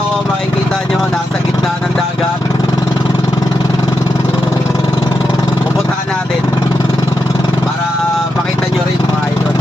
ako makikita nyo nasa gitna ng dagat. So, pupuntahan natin para makita nyo rin mga idol.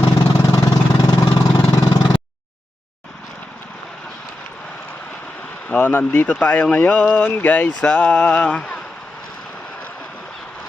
Oh, nandito tayo ngayon guys sa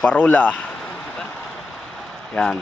Parula. Yan.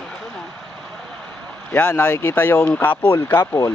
Yan nakikita yung kapul kapul.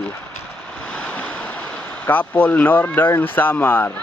Kapul Northern Samar.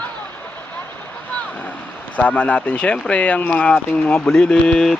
Sama natin syempre ang mga ating mga bulilit.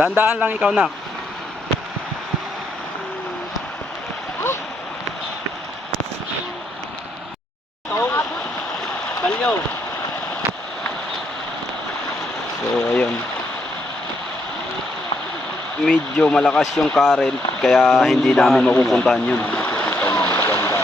Dandaan lang ikaw na. Balyo. So, ayun. Medyo malakas yung current kaya hindi namin mapupuntahan yun.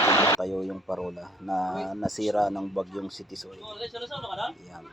Nakatayo yung parola na nasira ng bagyong Citisoy. Yan.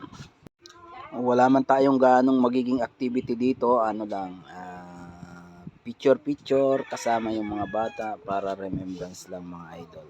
Wala man tayong ganong magiging activity dito, ano lang, ah, picture-picture kasama yung mga bata para remembrance lang mga idol.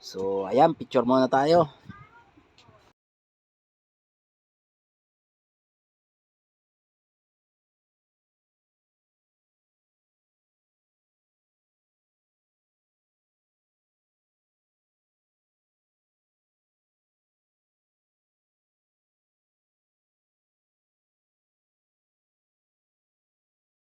So, ayan, picture muna tayo.